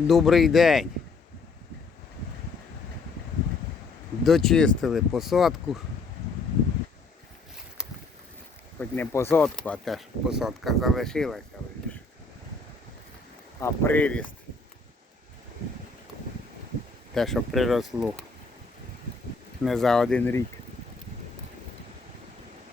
Добрий день. Дочистили посадку. Хоч не посадку, а теж посадка залишилася. А приріст. Те, що приросло. Не за один рік.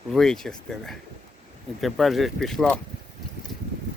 Вичистили. І тепер же пішла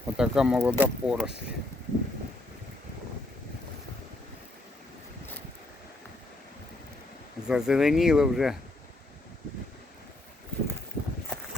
отака молода поросль. Зазеленіло вже.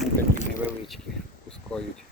Ну, такі невеличкі пускають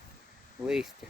листя.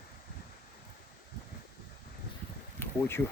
Хочу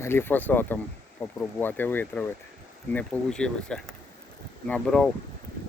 гліфосатом попробувати витравити. Не вийшло. Набрав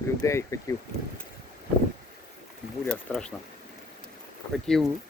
людей, хотів. Буря страшна. Хотів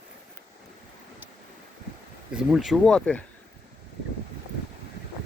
змульчувати,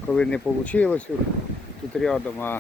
коли не вийшло тут рядом, а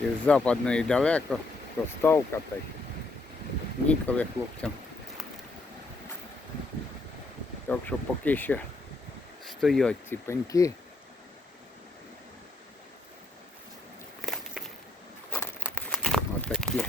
із западної далеко, то ставка та й ніколи хлопцям. Так що поки що стоять ці пеньки. Отакі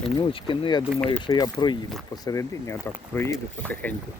пенючки. Ну я думаю, що я проїду посередині, отак проїду потихеньку.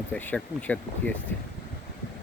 Оце ще куча тут є.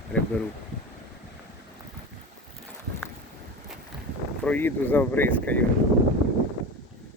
Приберу. Проїду за врискою.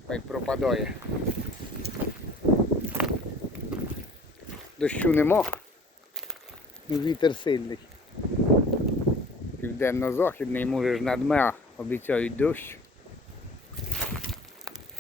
Хай пропадає. Дощу нема. Ну, вітер сильний. Південно-західний, може ж над МЕА обіцяють дощ.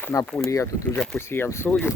На полі я тут вже посіяв сою.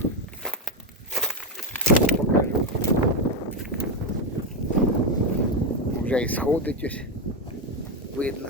Вже і сходить ось. Видно.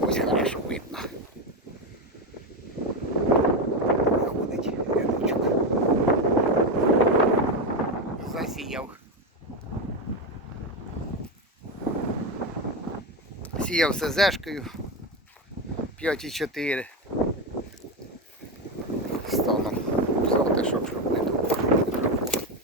Ось хорошо видно. Виходить рядочок. Засіяв. Сіяв СЗшкою 5,4 Взяти, щоб, не довго мікрофон.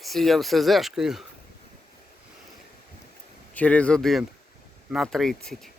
Сіяв СЗшкою через один на 30.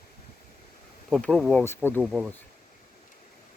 Попробував, сподобалось.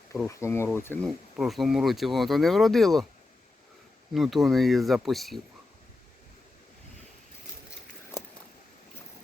В прошлому році. Ну, в прошлому році воно то не вродило, ну то не і запосів.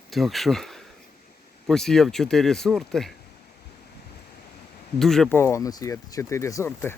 Так що посіяв 4 сорти. Дуже погано сіяти 4 сорти.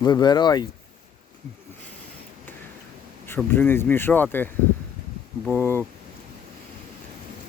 Вибирай, щоб вже не змішати, бо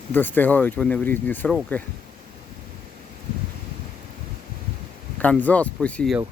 достигають вони в різні сроки. Канзас посіяв.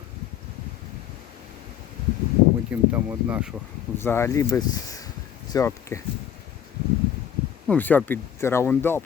Потім там одна, що взагалі без цятки. Ну, все під раундап.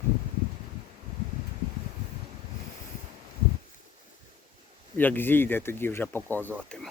Як зійде, тоді вже показуватиму.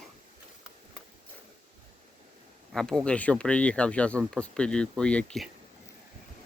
А поки що приїхав, зараз он поспилюю кої-які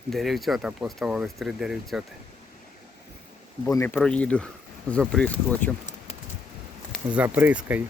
деревцята, поставилось три деревцята. Бо не проїду з оприскувачем. Заприскаю.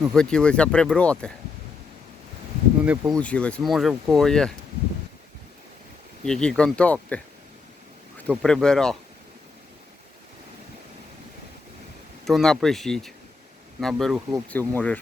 Ну, хотілося прибрати. Не вийшло. Може в кого є які контакти, хто прибирав. То напишіть. Наберу хлопців, може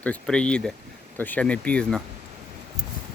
хтось приїде, то ще не пізно.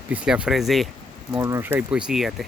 Після фрези можна ще й посіяти.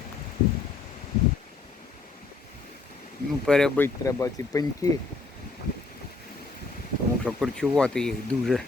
Ну, перебити треба ці пеньки, тому що корчувати їх дуже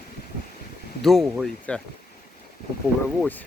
довго і це поповелось,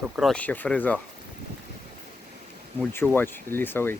то краще фреза. Мульчувач лісовий.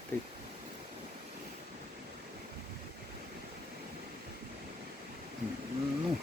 Ну,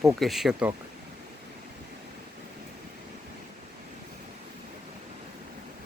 поки що так.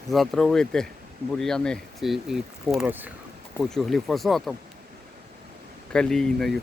Затравити бур'яни ці і порос хочу гліфосатом. калійною.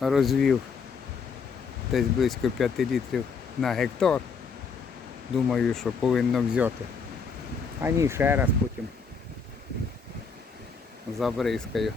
Розвів десь близько 5 літрів на гектар. Думаю, що повинно взяти. А ні, ще раз потім забризкаю.